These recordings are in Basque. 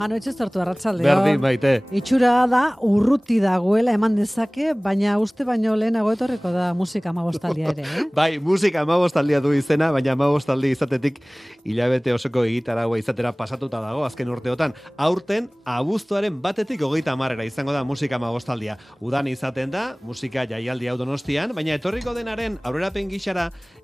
Mano etxe zartu arratzalde. Berdin, baite. Itxura da, urruti dagoela eman dezake, baina uste baino lehenago etorriko da musika amagostaldia ere, eh? Bai, musika amabostaldia du izena, baina amabostaldi izatetik hilabete osoko egitaragoa izatera pasatuta dago azken urteotan. Aurten, abuztuaren batetik hogeita amarrera izango da musika amabostaldia. Udan izaten da, musika jaialdi hau donostian, baina etorriko denaren aurrerapen gixara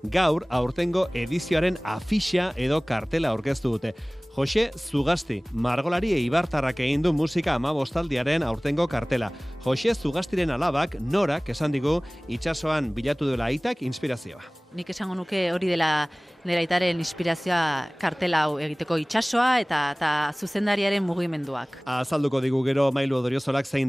gaur aurtengo edizioaren afixa edo kartela aurkeztu dute. Jose Zugasti, margolari eibartarrak egin du musika ama bostaldiaren aurtengo kartela. Jose Zugastiren alabak norak esan digu itsasoan bilatu duela aitak inspirazioa. Nik esango nuke hori dela nire aitaren inspirazioa kartela hau egiteko itsasoa eta eta zuzendariaren mugimenduak. Azalduko digu gero mailu odoriozolak zein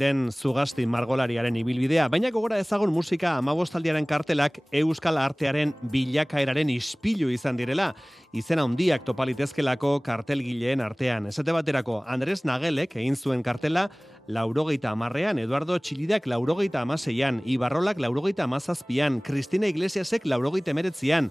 den Zugasti margolariaren ibilbidea, baina gogora ezagun musika amabostaldiaren kartelak euskal artearen bilakaeraren ispilu izan direla, izena handiak topalitezkelako kartelgileen artean. Esate baterako, Andres Nagelek egin zuen kartela laurogeita amarrean, Eduardo Txilidak laurogeita amaseian, Ibarrolak laurogeita amazazpian, Kristina Iglesiasek laurogeita emeretzian.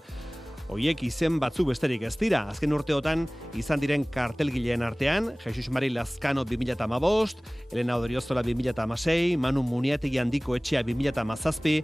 Oiek izen batzu besterik ez dira. Azken urteotan izan diren kartelgileen artean, Jesus Mari Lazkano 2008, Elena Odriozola 2006, Manu Muniategi handiko etxea 2007,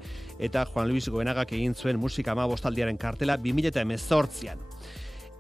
eta Juan Luis Goenagak egin zuen musika amabostaldiaren kartela 2018an.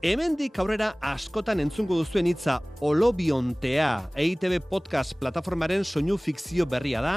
Hemendik aurrera askotan entzungo duzuen hitza Olobiontea, EITB podcast plataformaren soinu fikzio berria da,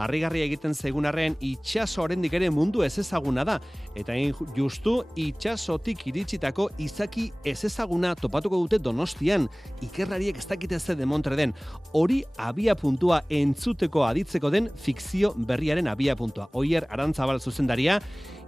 harrigarria egiten zegunarren itxaso oraindik ere mundu ez ezaguna da. Eta hain justu itxasotik iritsitako izaki ez ezaguna topatuko dute Donostian. Ikerrariek ez dakite ze demontre den. Hori abia puntua entzuteko aditzeko den fikzio berriaren abia puntua Oier Arantzabal zuzendaria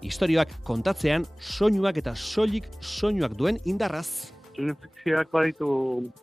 historioak kontatzean soinuak eta soilik soinuak duen indarraz. Fikzioak baditu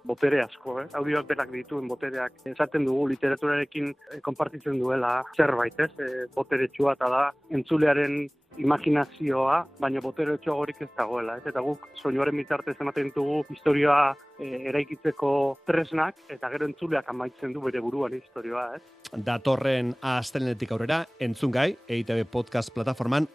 botere asko, eh? audioak berak dituen botereak. Esaten dugu literaturarekin eh, konpartitzen duela zerbait, ez? E, botere eta da entzulearen imaginazioa, baina botere horik ez dagoela. Ez? Eta guk soinuaren bitartez ematen dugu historioa e, eraikitzeko tresnak, eta gero entzuleak amaitzen du bere buruan historioa. Ez? Datorren astelenetik aurrera, entzungai, EITB Podcast Plataforman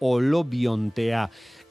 Olobiontea.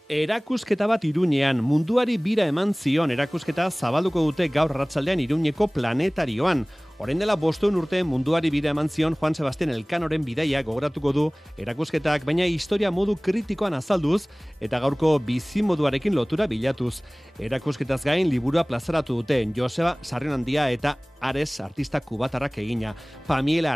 Erakusketa bat irunean, munduari bira eman zion erakusketa zabalduko dute gaur ratzaldean iruñeko planetarioan. Horein dela bosteun urte munduari bira eman zion Juan Sebastian Elkanoren bidaia gogoratuko du erakusketak, baina historia modu kritikoan azalduz eta gaurko bizimoduarekin lotura bilatuz. Erakusketaz gain liburua plazaratu dute Joseba Sarrion Handia eta Ares artista kubatarrak egina. Pamiela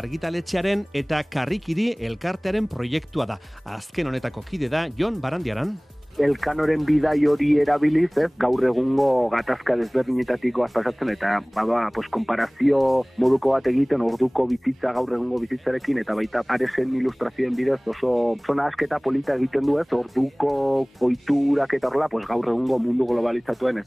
argitaletxearen eta karrikiri elkartearen proiektua da. Azken honetako kide da Jon Barandiaran elkanoren bidai hori erabiliz, ez, gaur egungo gatazka desberdinetatico pasatzen eta bada, pues konparazio moduko bat egiten orduko bizitza gaur egungo bizitzarekin eta baita aresen ilustrazioen bidez oso zona asketa polita egiten du ez, orduko oiturak eta horla, pues gaur egungo mundu globalizatuen ez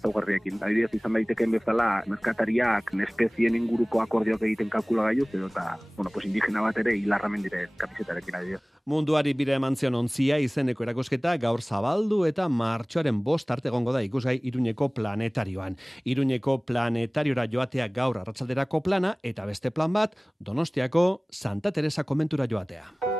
daugarriekin. Adibidez izan daiteken bezala neskatariak nespezien inguruko akordioak egiten kalkula gaiuz edo eta, bueno, pues indigena bat ere hilarramen dire kamisetarekin adibidez. Munduari bire eman zion ontzia izeneko erakosketa gaur zabaldu eta martxoaren bost arte gongo da ikusgai Iruñeko planetarioan. Iruñeko planetariora joatea gaur arratsalderako plana eta beste plan bat Donostiako Santa Teresa komentura joatea.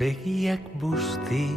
Begiak busti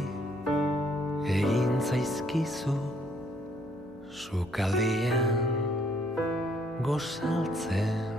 egin zaizkizu Sukaldean gozaltzen.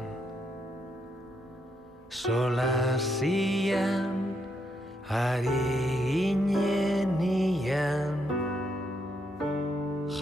Solazian ari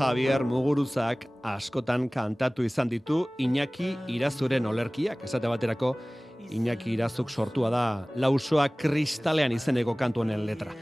Javier Muguruzak askotan kantatu izan ditu Iñaki Irazuren olerkiak, esate baterako Iñaki Irazuk sortua da lausoa kristalean izeneko kantu honen letra.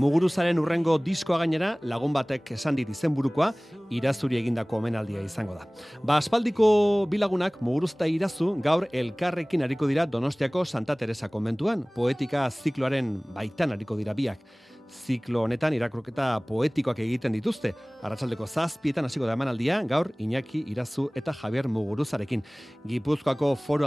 Muguruzaren urrengo diskoa gainera lagun batek esan dit izenburukoa Irazuri egindako omenaldia izango da. Ba aspaldiko bilagunak Muguruzta Irazu gaur elkarrekin ariko dira Donostiako Santa Teresa konbentuan, poetika zikloaren baitan ariko dira biak ziklo honetan irakroketa poetikoak egiten dituzte. Arratsaldeko zazpietan hasiko da emanaldia, gaur Iñaki Irazu eta Javier Muguruzarekin. Gipuzkoako foro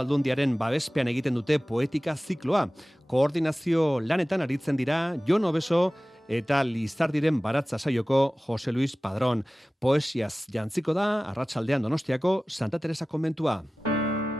aldundiaren babespean egiten dute poetika zikloa. Koordinazio lanetan aritzen dira Jon Obeso eta Lizardiren baratza saioko Jose Luis Padrón. Poesiaz jantziko da, arratsaldean donostiako Santa Teresa konbentua.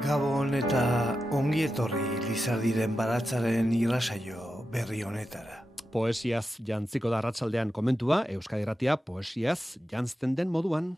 Gabon eta ongi etorri Lizardiren baratzaren irrasaio berri honetara. Poesiaz jantziko da arratsaldean komentua, Euskadi Ratia poesiaz jantzten den moduan.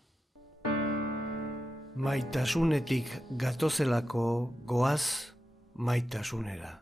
Maitasunetik gatozelako goaz maitasunera.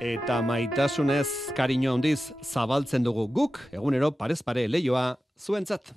Eta maitasunez kariño handiz zabaltzen dugu guk, egunero parez pare leioa zuentzat.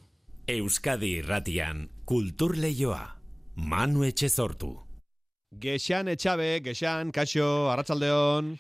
Euskadi Irratian Kultur Leioa Manu Etxezortu Gexan etxabe, gexan, kaixo, arratsaldeon.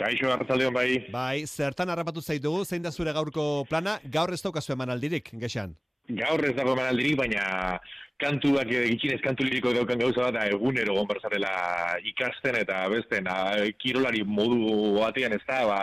Kaixo, arratzaldeon bai. Bai, zertan harrapatu zaitugu, zein da zure gaurko plana, gaur ez daukazu eman aldirik, gexan. Gaur ez dago emanaldirik, baina kantuak eh, gitxinez kantu liriko daukan gauza bat, da egunero gonberzarela ikasten eta besten, a, kirolari modu batean ez da, ba,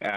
a,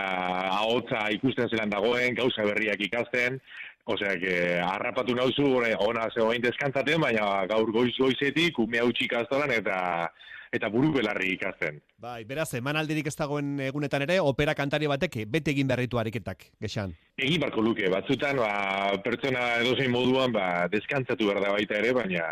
ahotza ikusten zelan dagoen, gauza berriak ikasten, Osea, que harrapatu nauzu, ona zegoen deskantzaten, baina gaur goiz goizetik, ume hau ikastolan eta eta buru belarri ikasten. Bai, beraz, emanaldirik ez dagoen egunetan ere, opera kantari batek bete egin berritu ariketak, gexan. Egin barko luke, batzutan, ba, pertsona edozein moduan, ba, deskantzatu behar da baita ere, baina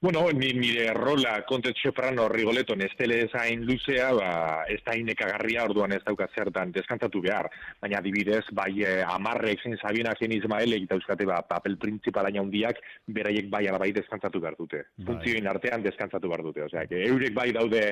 Bueno, ni, nire rola kontet soprano rigoleto nestele zain luzea, ba, ez da inekagarria orduan ez daukat zertan deskantzatu behar. Baina adibidez, bai eh, amarrek zen Sabina zen Ismaelek eta euskate ba, papel principalaina handiak beraiek bai ala bai deskantzatu behar dute. Bai. Funtzioin artean deskantzatu behar dute. Osea, que eurek bai daude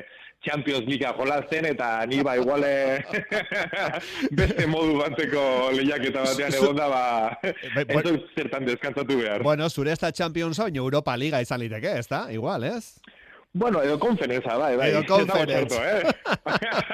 Champions Leaguea jolazten eta ni ba iguale beste modu banteko lehiak eta batean egonda ba, bai, ez zertan deskantzatu behar. Bueno, zure ez da Champions hau, Europa Liga izan liteke, ez da? Igual, ez? Bueno, edo konferenza, bai, bai. Edo konferenza. Eh?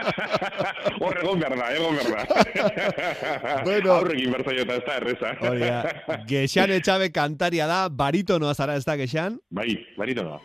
Horre egon behar da, egon behar da. bueno. Aurrekin berzaio eta ez da erreza. Oria, Gexan etxabe kantaria da, baritonoa zara ez da, Gexan? Bai, baritonoa.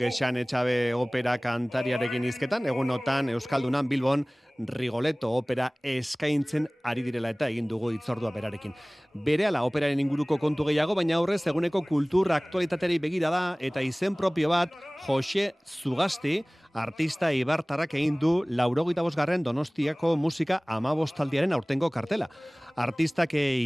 Gexan etxabe opera kantariarekin izketan, egunotan Euskaldunan Bilbon Rigoleto opera eskaintzen ari direla eta egin dugu itzordua berarekin. Berehala operaren inguruko kontu gehiago, baina aurrez eguneko kultur aktualitateri begira da eta izen propio bat Jose Zugasti, artista ibartarrak egin du laurogeita bosgarren donostiako musika amabostaldiaren aurtengo kartela. Artistak e,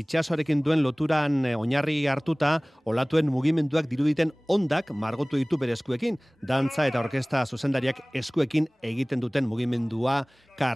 itxasoarekin duen loturan e, oinarri hartuta, olatuen mugimenduak diruditen ondak margotu ditu bere eskuekin, dantza eta orkesta zuzendariak eskuekin egiten duten mugimendua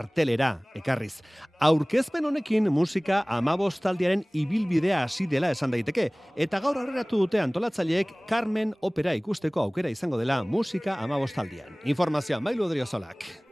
kartelera ekarriz. Aurkezpen honekin musika amabostaldiaren ibilbidea hasi dela esan daiteke, eta gaur aurreratu dute antolatzaileek Carmen opera ikusteko aukera izango dela musika amabostaldian. Informazioa mailu odriozolak.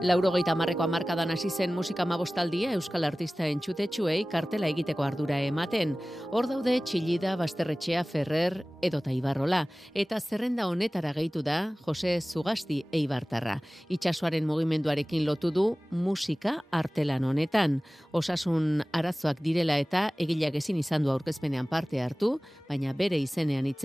Laurogeita marreko amarkadan hasi zen musika mabostaldia Euskal Artista entxutetxuei kartela egiteko ardura ematen. Hor daude Txillida, Basterretxea, Ferrer, edota Ibarrola. Eta zerrenda honetara gehitu da Jose Zugasti Eibartarra. Itxasoaren mugimenduarekin lotu du musika artelan honetan. Osasun arazoak direla eta egileak ezin izan du aurkezpenean parte hartu, baina bere izenean hitz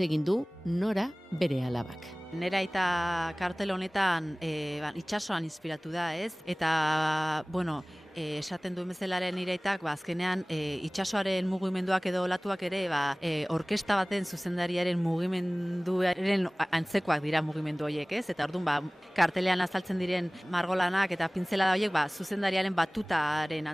egin du nora bere alabak. Nera eta kartel honetan e, ba, itxasoan inspiratu da, ez? Eta, bueno, e, esaten duen bezalaren iraitak, ba, azkenean e, itxasoaren mugimenduak edo olatuak ere, ba, e, orkesta baten zuzendariaren mugimenduaren antzekoak dira mugimendu horiek, ez? Eta orduan, ba, kartelean azaltzen diren margolanak eta pintzela da horiek, ba, zuzendariaren batutaren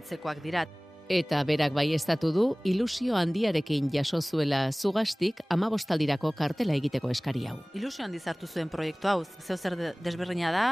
antzekoak dira. Eta berak baiestatu du ilusio handiarekin jaso zuela zugastik amabostaldirako kartela egiteko eskari hau. Ilusio handi zartu zuen proiektu hau, zeu zer desberdina da,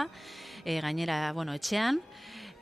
e, gainera, bueno, etxean,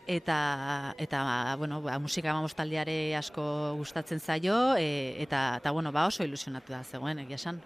eta eta bueno, ba, musika amabostaldiare asko gustatzen zaio e, eta eta bueno, ba oso ilusionatu da zegoen egia esan.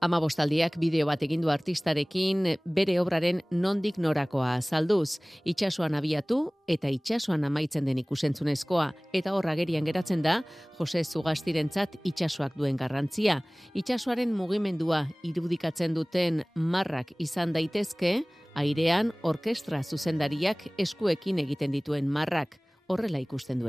Amabostaldiak bideo bat egin du artistarekin bere obraren nondik norakoa azalduz, itsasoan abiatu eta itsasoan amaitzen den ikusentzunezkoa eta horra gerian geratzen da Jose Zugastirentzat itsasoak duen garrantzia. Itsasoaren mugimendua irudikatzen duten marrak izan daitezke, airean orkestra zuzendariak eskuekin egiten dituen marrak, horrela ikusten du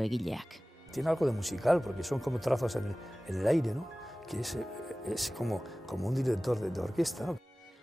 egileak. Tiene algo de musical porque son como trazos en el, en el aire, ¿no? Que es, es como, como un director de, de orquesta. ¿no?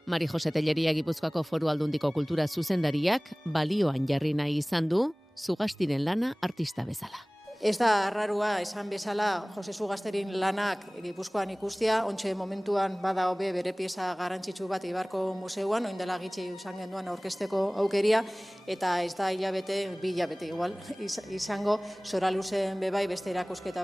Mari Jose Telleria Gipuzkoako Foru Aldundiko Kultura Zuzendariak balioan jarri nahi izan du zugastiren lana artista bezala. Ez da arrarua esan bezala Jose Zugazterin lanak Gipuzkoan ikustia, ontxe momentuan bada hobe bere pieza garrantzitsu bat Ibarko Museuan, oin dela gitxi usan genduan aurkesteko aukeria, eta ez da hilabete, bi hilabete igual, izango, zora luzen bebai beste erakusketa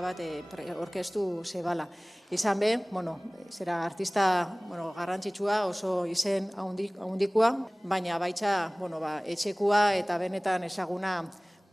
bat e, orkestu zebala. Izan be, bueno, zera artista bueno, garrantzitsua oso izen haundikua, baina baitza bueno, ba, etxekua eta benetan ezaguna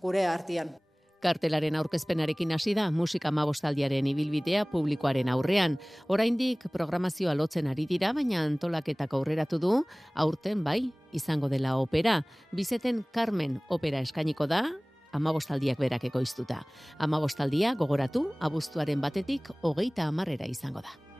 gure artian. Kartelaren aurkezpenarekin hasi da musika mabostaldiaren ibilbidea publikoaren aurrean. Oraindik programazioa lotzen ari dira, baina antolaketak aurreratu du, aurten bai, izango dela opera. Bizeten Carmen opera eskainiko da, amabostaldiak berak ekoiztuta. Amabostaldia gogoratu, abuztuaren batetik hogeita amarrera izango da.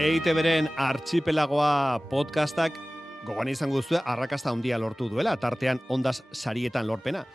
EITB-ren archipelagoa podcastak gogoan izango duzue arrakasta handia lortu duela, tartean ondas sarietan lorpena.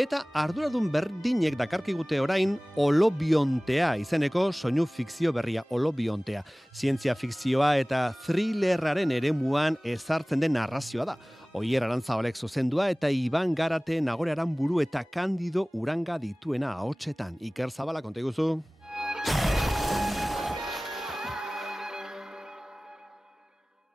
Eta arduradun berdinek dakarkigute orain olobiontea, izeneko soinu fikzio berria olobiontea. Zientzia fikzioa eta thrillerraren ere muan ezartzen den narrazioa da. Oier arantzabalek zuzendua eta Iban Garate nagore buru eta kandido uranga dituena ahotsetan. Iker Zabala, konta?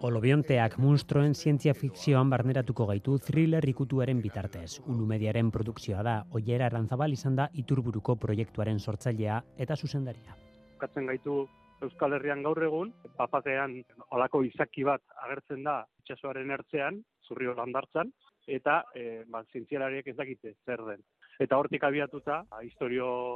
Olobionteak munstroen zientzia fikzioan barneratuko gaitu thriller ikutuaren bitartez. Ulu mediaren produkzioa da, oiera arantzabal izan da iturburuko proiektuaren sortzailea eta zuzendaria. Katzen gaitu Euskal Herrian gaur egun, papatean olako izaki bat agertzen da itxasoaren ertzean, zurri landartzan, eta e, ba, zientzialariek ez dakite zer den. Eta hortik abiatuta, historio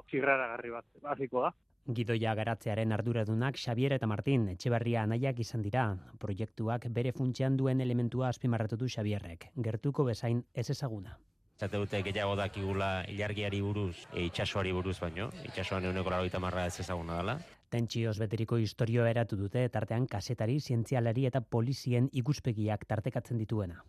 zirraragarri bat, baziko da. Gidoia garatzearen arduradunak Xavier eta Martin etxebarria anaiak izan dira. Proiektuak bere funtsean duen elementua azpimarratu du Xavierrek. Gertuko bezain ez ezaguna. Zate dute gehiago dakigula ilargiari buruz, e, itxasoari buruz baino. Itxasoan euneko laro marra ez ezaguna dela. Tentsioz beteriko historioa eratu dute, tartean kasetari, zientzialari eta polizien ikuspegiak tartekatzen dituena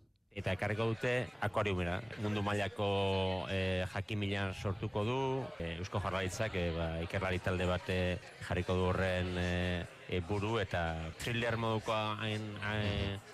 eta ekarriko dute akuariumera. Mundu mailako e, jakin sortuko du, e, Eusko Jarraitzak e, ba, ikerlari talde bat jarriko du horren e, buru eta thriller moduko hain,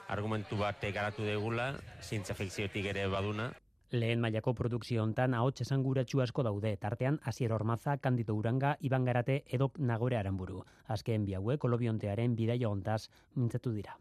argumentu bat garatu degula, zintza fikziotik ere baduna. Lehen mailako produkzio hontan ahots esanguratsu asko daude, tartean Asier Ormaza, Kandido Uranga, Iban Garate edo Nagore Aranburu. Azken bi hauek kolobiontearen bidaia hontaz mintzatu dira.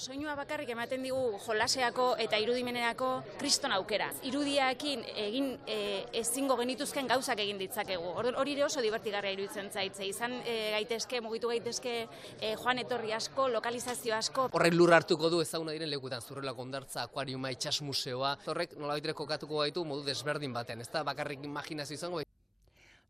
Soinua bakarrik ematen digu jolaseako eta irudimenerako kriston aukera. Irudiakin egin e, ezingo genituzken gauzak egin ditzakegu. Hori ere oso divertigarria iruditzen zaitze. Izan e, gaitezke, mugitu gaitezke e, joan etorri asko, lokalizazio asko. Horrek lur hartuko du ezaguna diren lekutan zurrela kondartza, akuariuma, itxas museoa. Horrek nola kokatuko gaitu modu desberdin batean. Ez da bakarrik imaginazio izango.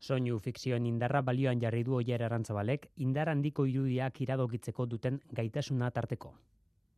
Soinu fikzioen indarra balioan jarri du oier arantzabalek, indar handiko irudiak iradokitzeko duten gaitasuna tarteko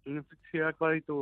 fikzioak baditu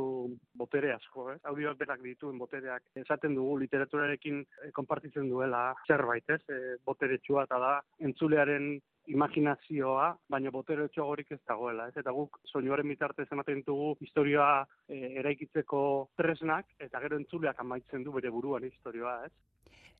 botere asko, eh? audioak berak dituen botereak. Esaten dugu literaturarekin eh, konpartitzen duela zerbait, ez? E, botere txua eta da entzulearen imaginazioa, baina botere horik ez dagoela. Ez? Eta guk soinuaren bitartez ematen dugu historia e, eraikitzeko tresnak, eta gero entzuleak amaitzen du bere buruan historioa. Ez?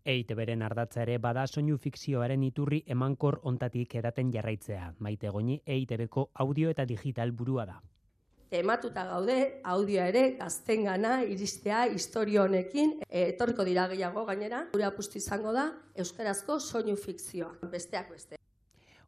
Eite beren ardatza ere bada soinu fikzioaren iturri emankor ontatik edaten jarraitzea. Maite goni EITBko audio eta digital burua da tematuta gaude, audioa ere, gaztengana, iristea, historio honekin, e, etorriko dira gehiago gainera, gure apustu izango da, Euskarazko soinu fikzioa, besteak beste.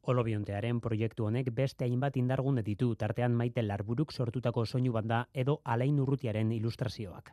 Olobiontearen proiektu honek beste hainbat indargun ditu, tartean maite larburuk sortutako soinu banda edo alain urrutiaren ilustrazioak.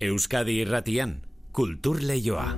Euskadi irratian, kultur lehioa.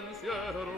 pensiero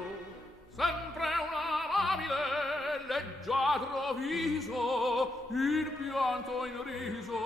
sempre un amabile leggiadro viso il pianto in riso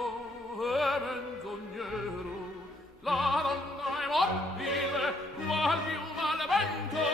e menzognero. La donna è mobile qual più al vento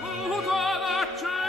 muta la cena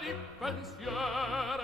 di pensiero.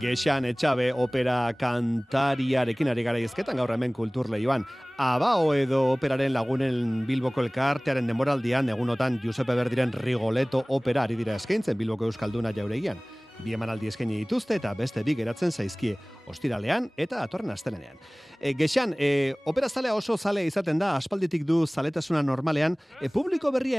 Gexan Etxabe opera kantariarekin ari gara izketan gaur hemen kultur lehioan. Abao edo operaren lagunen Bilboko elkartearen demoraldian egunotan Giuseppe Berdiren Rigoleto opera ari dira eskaintzen Bilboko Euskalduna jauregian. Bi emanaldi eskaini dituzte eta beste bi geratzen zaizkie ostiralean eta atorren astelenean. E, Gexan, e, opera zalea oso zale izaten da, aspalditik du zaletasuna normalean, e, publiko berria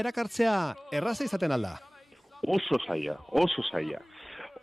erakartzea erraza izaten alda? Oso zaila, oso zaila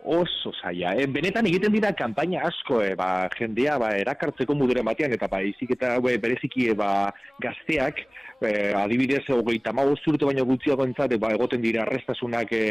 oso zaila. E, benetan egiten dira kanpaina asko, e, ba, jendea ba, erakartzeko muderen batean, eta ba, izik eta e, bereziki e, ba, gazteak, e, adibidez, hogeita magoz urte baino gutxiago entzat, ba, egoten dira arrestasunak e,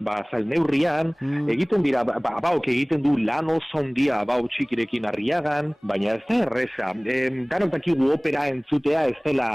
ba, zalneurrian, egiten dira, ba, ba, egiten du lan oso ondia, ba, txikirekin arriagan, baina ez da erreza. E, danok dakigu opera entzutea, ez dela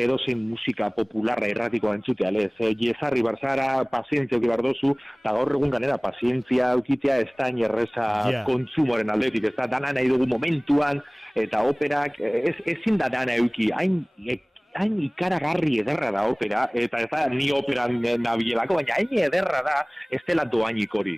edozein musika popularra erratikoa entzutea, lez. E, jezarri barzara, pazientzia oki bardozu, eta gaur egun ganera pazientzia aukitea ez da erreza Yeah. kontsumoren aldetik, ez da dana nahi dugu momentuan, eta operak, ez, ezin da dana euki, hain e, hain ikaragarri ederra da opera, eta ez da ni operan nabielako, baina hain ederra da ez dela doainik hori.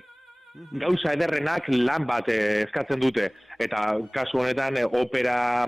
Gauza ederrenak lan bat eh, eskatzen dute, eta kasu honetan eh, opera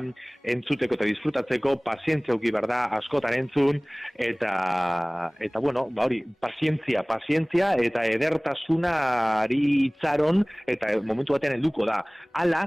entzuteko eta disfrutatzeko pazientzia uki behar da, askotan entzun, eta, eta bueno, ba hori, pazientzia, pazientzia, eta edertasunari itzaron, eta momentu batean helduko da. Hala,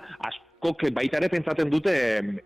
askok baita ere pentsatzen dute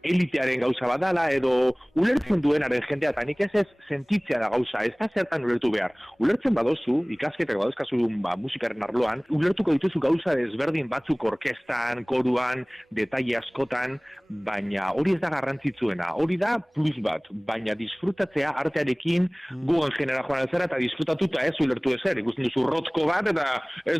elitearen gauza badala, edo ulertzen duenaren jendea, eta nik ez ez sentitzea da gauza, ez da zertan ulertu behar. Ulertzen badozu, ikasketak badozkazu ba, musikaren arloan, ulertuko dituzu gauza desberdin batzuk orkestan, koruan, detaile askotan, baina hori ez da garrantzitzuena, hori da plus bat, baina disfrutatzea artearekin gugan genera joan zera eta disfrutatuta ez ulertu ezer, ikusten duzu rotzko bat eta ez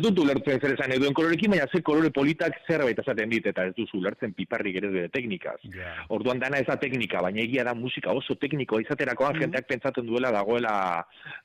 dut ulertzen zer esan eduen kolorekin, baina ze kolore politak zerbait esaten dit eta ez duzu ulertzen piparrik ere bere teknikaz. Orduan dana ez da teknika, baina egia da musika oso teknikoa izaterakoan jendeak pentsatzen duela dagoela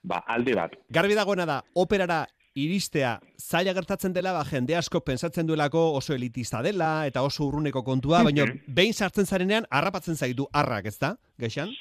ba, alde bat. Garbi dagoena da, operara iristea zaila gertatzen dela, ba, jende asko pensatzen duelako oso elitista dela eta oso urruneko kontua, baina behin sartzen zarenean harrapatzen zaitu harrak, ez da, gexan?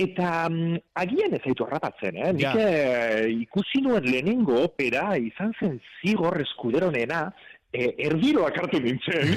Eta mm, agian ez zaitu harrapatzen, eh? Nik Ja. eh, ikusi nuen lehenengo opera izan zen zigor eskuderonena, e, erdiroak hartu nintzen.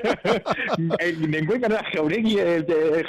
e, nengoen gara jauregi, e,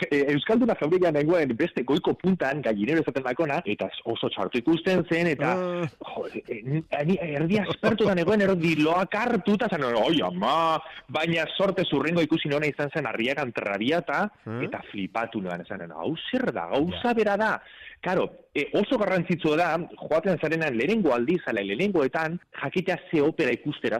e, Euskalduna jauregia nengoen beste goiko puntan, gallinero ezaten dakona, eta oso txartu ikusten zen, eta jo, e, erdi aspertu da nengoen erdi loak hartu, eta zen, oi, ama, baina sorte zurrengo ikusi nona izan zen arriagan trabiata, eta flipatu nuen, esan, hau zer da, gauza bera da. Karo, e, oso garrantzitsua da, joaten zarenan lehenengo aldiz, ala lehenengoetan, jakitea ze opera ikustera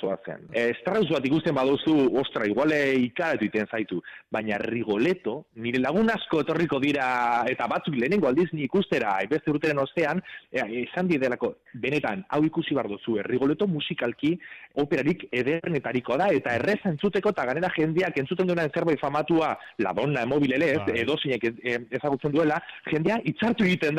zoazen. E, Strauss bat ikusten baduzu, ostra, iguale ikaratu iten zaitu, baina Rigoletto, nire lagun asko etorriko dira, eta batzuk lehenengo aldiz ni ikustera, beste urteren ostean, e, esan didelako, benetan, hau ikusi bar duzu, Rigoletto musikalki operarik edernetariko da, eta errez entzuteko, eta ganera jendeak entzuten duenan zerbait famatua, la donna mobilele, ez, edo zeinek ezagutzen duela, jendea itzartu egiten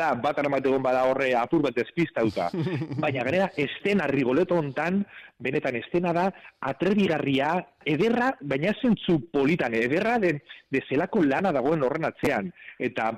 da, bat aramategon bada horre apur bat despistauta. Baina ganera, estena Rigoletto hontan, benetan estena da, atrebigarria, ederra, baina zentzu politan, ederra de, de zelako lana dagoen horren atzean. Eta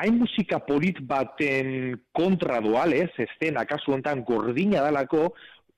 hain musika polit baten kontra doalez, estena kasu hontan gordina dalako,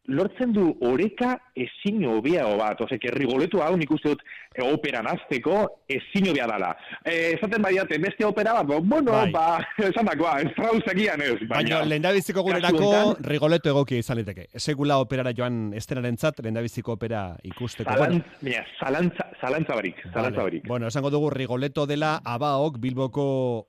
lortzen du oreka ezin hobeago bat. Ose, que rigoletu hau nik uste dut e, operan azteko ezin hobea dala. E, esaten badiate, beste opera bat, bo, bueno, Bai. ba, esan dakoa, Strauss egian ez. Baina, lehendabiziko hontan- rigoleto egokia izan liteke. Segula operara joan estenaren zat, lehendabiziko opera ikusteko. Zalan, Bueno, mira, zalantza, zalantza barik, zalantza Vale. barik. Bueno, esango dugu Rigoleto dela Abaok Bilboko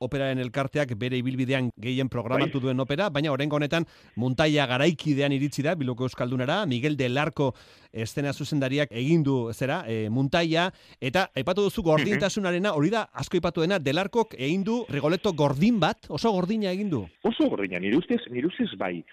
operaren elkarteak bere ibilbidean gehien programatu Bai. duen opera, baina oraingo honetan Muntaia garaikidean iritsi da Bilboko Euskaldunara, Miguel del Arco estena zuzendariak egin du zera, e, Muntaia eta aipatu duzu gordintasunarena, hori da asko aipatuena Del Arcok egin du Rigoleto gordin bat, oso gordina egin du. Oso gordina, nire ustez, nire ustez bai.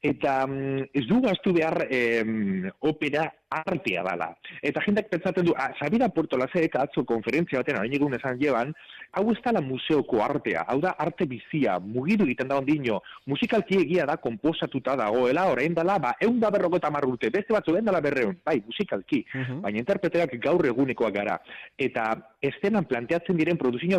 Eta mm, ez du gaztu behar em, opera artea dala. Eta jendak pentsatzen du, ah, Sabida Puerto Laseek atzo konferentzia baten hain egun esan jeban, hau ez dala museoko artea, hau da arte bizia, mugidu egiten da ondino, musikalki egia da komposatuta dagoela, orain dala, ba, egun da berrogeta marrute, beste batzu den dala berreun, bai, musikalki, baina interpreteak gaur egunekoak gara. Eta estenan planteatzen diren produzio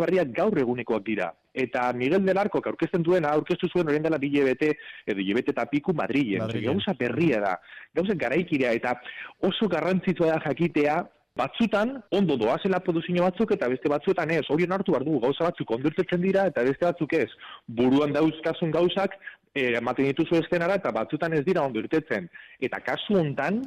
berriak gaur egunekoak dira. Eta Miguel del Arco, aurkezten duena, aurkeztu zuen orain dela bile bete, edo hilebete eta piku Madrilen. Madrilen. Gauza berria da, gauza garaikidea, eta oso garrantzitsua da jakitea, batzutan ondo doazela produzio batzuk eta beste batzuetan ez, hori hartu behar dugu gauza batzuk ondurtetzen dira eta beste batzuk ez. Buruan dauzkazun gauzak, eh, ematen dituzu estenara eta batzutan ez dira ondo irtetzen. Eta kasu hontan,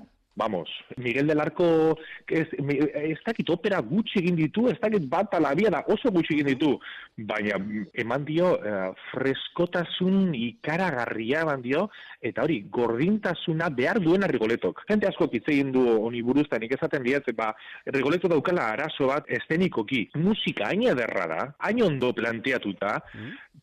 Vamos, Miguel del Arco, ez, ez dakit opera gutxi egin ditu, ez dakit bat ala bia da oso gutxi egin ditu, baina mm, eman dio eh, freskotasun ikaragarria eman dio, eta hori, gordintasuna behar duena rigoletok. Jente asko hitz egin du honi buruzta, nik esaten diat, ba, rigoleto daukala arazo bat estenikoki. Musika hain ederra da, hain ondo planteatuta,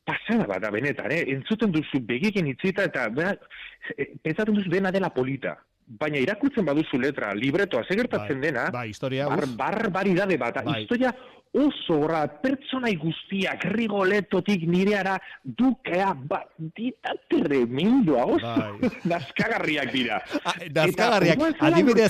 pasada bat da benetan, eh? entzuten duzu begiekin hitzita eta eh, pentsatzen duzu dena dela polita. Baina irakurtzen baduzu letra, libretoa, ze gertatzen dena, Bai, historia, bar, barbaridade bat, Bai. historia oso horra, pertsonai guztiak, rigoletotik nireara, dukea, ba, dita tremendoa, oso, Bai. nazkagarriak dira. Eta orduan zela adibidez,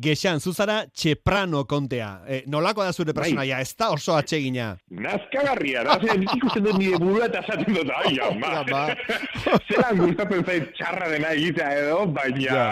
gexan, zuzara txeprano kontea. E, nolako da Bai. zure personaia, ez da oso atsegina. Nazkagarria, da, zer, ikusten dut nire burua eta esaten dut, ai, ama. Zeran gustatzen zait txarra dena egitea edo, baina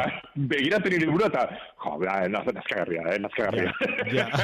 begiratzen nire burua eta, jo, bera, naz, nazkagarria, eh, nazkagarria.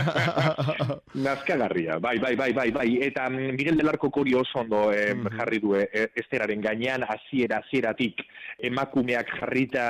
nazkagarria, bai, bai, bai, bai, bai. Eta mm, Miguel del Arco hori oso ondo eh, jarri du eh, esteraren gainean, hasiera hasieratik emakumeak jarrita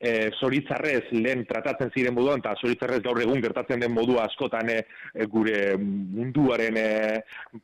e, zoritzarrez lehen tratatzen ziren moduan, eta zoritzarrez gaur egun gertatzen den modua askotan e, e, gure munduaren e,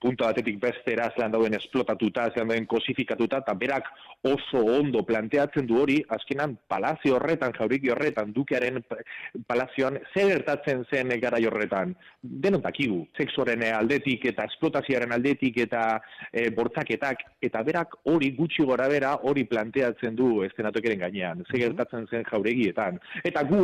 punta batetik bestera zelan dauden esplotatuta, zelan dauden kosifikatuta, eta berak oso ondo planteatzen du hori, azkenan palazio horretan, jauriki horretan, dukearen pa- palazioan, zer gertatzen zen garai horretan. Denon dakigu, sexuaren e, aldetik eta esplotazioaren aldetik eta e, bortzaketak, eta berak hori gutxi gora bera hori planteatzen du estenatokeren gainean, zer gertatzen zen jauregietan. Eta gu,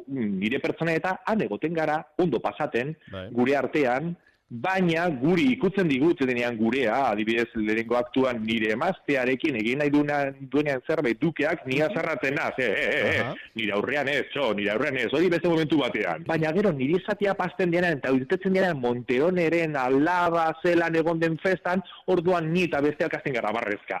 mm, nire pertsona eta han egoten gara, ondo pasaten, gure artean, baina guri ikutzen digut denean gurea, adibidez lehenengo aktuan nire emaztearekin egin nahi duenean, duenean zerbait dukeak, ni azarratzen naz, eh, eh, eh, eh, nire aurrean ez, txo, nire aurrean ez, hori beste momentu batean. Baina gero nire izatea pasten denean eta irtetzen denean Monteoneren alaba zelan egon den festan, orduan ni eta besteak hasten gara barrezka.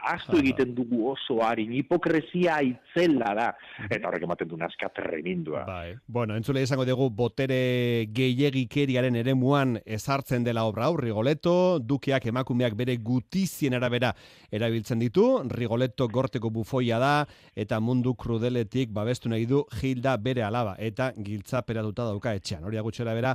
Astu egiten dugu oso harin, hipokresia itzela da. Eta horrek ematen du nazka tremendua. Bai. Bueno, entzule izango dugu botere gehiegikeriaren eremuan ezartzen dela obra hau, Rigoleto, dukeak emakumeak bere gutizien arabera erabiltzen ditu, Rigoleto gorteko bufoia da, eta mundu krudeletik babestu nahi du Hilda bere alaba, eta giltzaperatuta dauka etxean. Hori agutxera bera,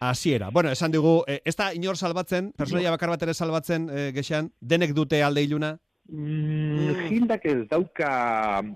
hasiera. Bueno, esan dugu, eh, ez da inor salbatzen, personaia bakar bat ere salbatzen, eh, gexan, denek dute alde iluna? Mm, Hildak ez dauka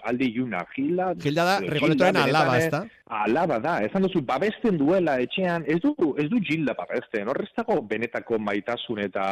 alde iluna. Hilda, Hilda da eh, Rigoletoren Hilda alaba, ezta? eh, Alaba da, esan duzu, babesten duela etxean, ez du, ez du Gilda babesten, horrez dago benetako maitasun eta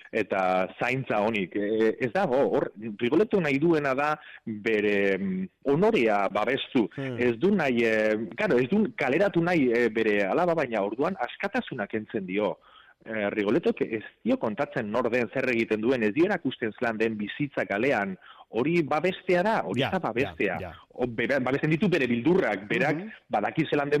eta zaintza honik. E, ez dago, hor, Rigoleto nahi duena da bere mm, honorea babestu. Ez du nahi, e, claro, ez du kaleratu nahi e, bere alaba, baina orduan askatasunak entzen dio. Eh, Rigoletok ez dio kontatzen nor den zer egiten duen, ez dio erakusten zelan den bizitza kalean, hori babestea da, hori Ja, da babestea. ja, ja. Babesten ditu bere bildurrak, berak badaki zelan den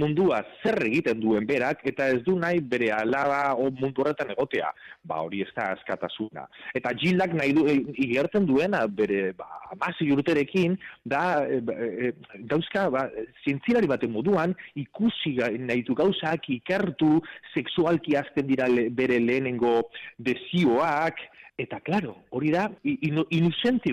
mundua zer egiten duen berak, eta ez du nahi bere alaba o mundu horretan egotea. Ba, hori ez da askatasuna. Eta Gildak nahi du, e, igertzen duena bere ba, amasi urterekin, da, e, e, dauzka, ba, zientzilari baten moduan, ikusi nahi du gauzak, ikertu, sexualki azten dira le, bere lehenengo desioak, Eta, claro, hori da, inu, inusente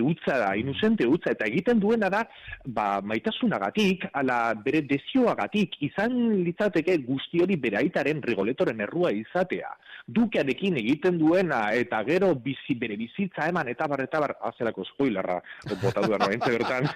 utza da, inusente utza, eta egiten duena da, ba, maitasunagatik, ala bere desioagatik, izan litzateke guzti hori bere aitaren rigoletoren errua izatea. Dukearekin egiten duena, eta gero bizi, bere bizitza eman, eta bar, eta bar, azelako spoilerra, bota duan oentze bertan.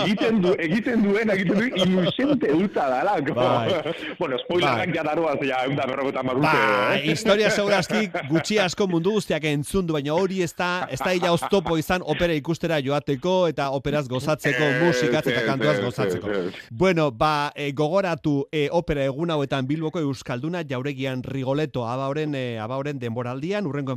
egiten, du, egiten duena, egiten du, inusente utza dalako. Bai. bueno, spoilerrak Bai. ja daroaz, ja, eunda berrogeta marrute. Ba, eh? historia segurazki gutxi asko mundu guztiak entzundu, baina hori ez da, ez da ila oztopo izan opera ikustera joateko eta operaz gozatzeko, musikaz eta kantuaz gozatzeko. Bueno, ba, e, gogoratu e, opera egun hauetan Bilboko Euskalduna jauregian Rigoleto abaoren, e, abaoren denboraldian, urrengo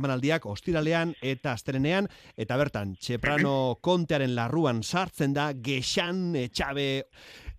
emanaldiak ostiralean eta astelenean, eta bertan, Txeprano kontearen larruan sartzen da Gexan Etxabe.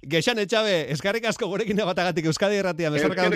Gexan Etxabe, eskarrik asko gurekin egotagatik Euskadi Erratia, mesarka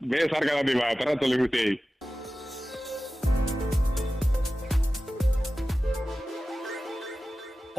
Bezarka handi bat, arratzale guztiei.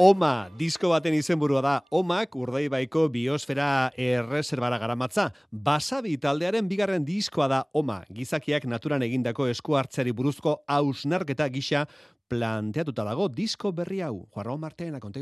Oma, disko baten izenburua da. Omak urdaibaiko biosfera erreserbara garamatza. Basabi taldearen bigarren diskoa da Oma. Gizakiak naturan egindako esku hartzeari buruzko hausnarketa gisa planteatuta dago disko berri hau. Juarro Marteena, konta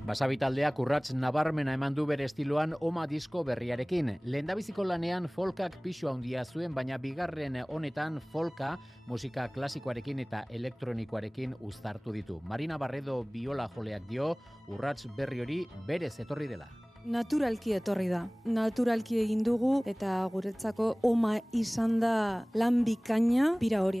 guzu. Basabi taldeak urrats nabarmena eman du bere estiloan oma disko berriarekin. Lehendabiziko lanean folkak pixu handia zuen, baina bigarren honetan folka musika klasikoarekin eta elektronikoarekin uztartu ditu. Marina Barredo biola joleak dio urrats berri hori berez etorri dela. Naturalki etorri da. Naturalki egin dugu eta guretzako oma izan da lan bikaina bira hori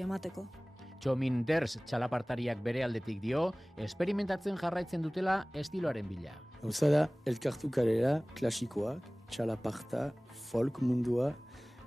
emateko. Txomin Ders txalapartariak bere aldetik dio, esperimentatzen jarraitzen dutela estiloaren bila. Gauza da, elkartu karela, klasikoak, txalaparta, folk mundua,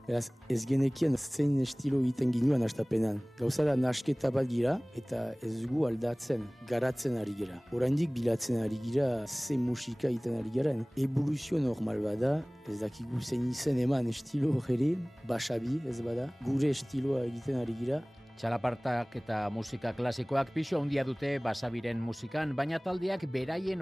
beraz ez genekien zein estilo egiten ginuen astapenan. Gauza da, nasketa bat gira eta ez gu aldatzen, garatzen ari gira. Oraindik bilatzen ari gira, ze musika egiten ari garen. Evoluzio normal bada, ez dakigu zein izen eman estilo ere, basabi ez bada, gure estiloa egiten ari gira, Txalapartak eta musika klasikoak pixo handia dute basabiren musikan, baina taldeak beraien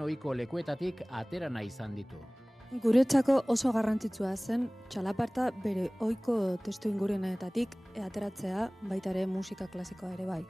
ohiko lekuetatik atera nahi izan ditu. Guretzako oso garrantzitsua zen txalaparta bere ohiko testu inguruenetatik ateratzea baita ere musika klasikoa ere bai.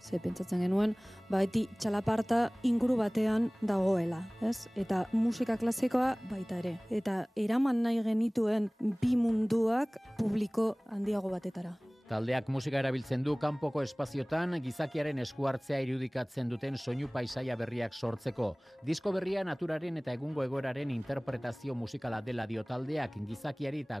Ze pentsatzen genuen, baiti txalaparta inguru batean dagoela, ez? Eta musika klasikoa baita ere. Eta eraman nahi genituen bi munduak publiko handiago batetara. Taldeak musika erabiltzen du kanpoko espaziotan gizakiaren esku hartzea irudikatzen duten soinu paisaia berriak sortzeko. Disko berria naturaren eta egungo egoeraren interpretazio musikala dela dio taldeak gizakiari eta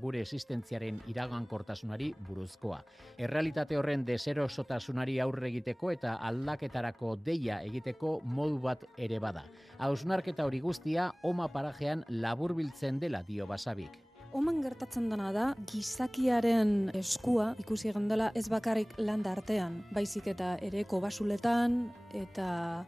gure existentziaren iragankortasunari buruzkoa. Errealitate horren deserosotasunari aurre egiteko eta aldaketarako deia egiteko modu bat ere bada. Hausnarketa hori guztia oma parajean laburbiltzen dela dio basabik. Oman gertatzen dena da, gizakiaren eskua ikusi dela ez bakarrik landa artean, baizik eta ere kobasuletan, eta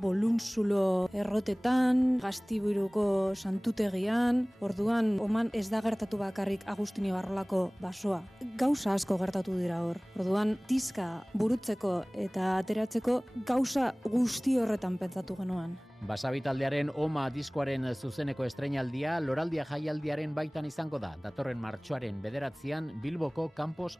boluntzulo errotetan, gaztiburuko santutegian, orduan oman ez da gertatu bakarrik Agustini Barrolako basoa. Gauza asko gertatu dira hor. Orduan, diska burutzeko eta ateratzeko gauza guzti horretan pentsatu genuen. Basabi taldearen Oma diskoaren zuzeneko estreinaldia Loraldia jaialdiaren baitan izango da, datorren martxoaren bederatzean Bilboko Campos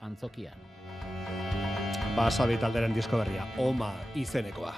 Antzokian. Basabi talderen disko berria, Oma izenekoa.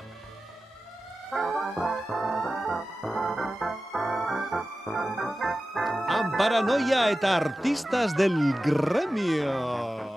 Amparanoia eta artistas del gremio.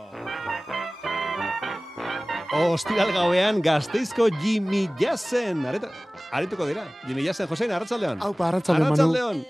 Ostiral gauean gazteizko Jimmy Jassen. Areta, arituko dira. Jimmy Jassen, Josein, arratzaldeon. Aupa, arratsaldeon, Manu. Arratzaldeon.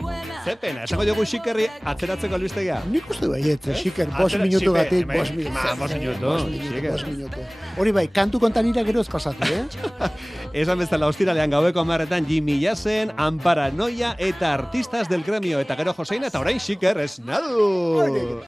buena. Ze pena, esango jogu xikerri atzeratzeko albistegia. Nik uste baiet, eh? xiker, Atzera- minutu gatik, bai, bost minutu. ma, minutu, Bost minutu, bost minutu. Hori bai, kantu kontanira gero eskasatu, eh? Esan bezala ostiralean gaueko amarretan Jimmy Jassen, Amparanoia eta artistas del gremio. Eta gero Josein eta orain xiker esnadu.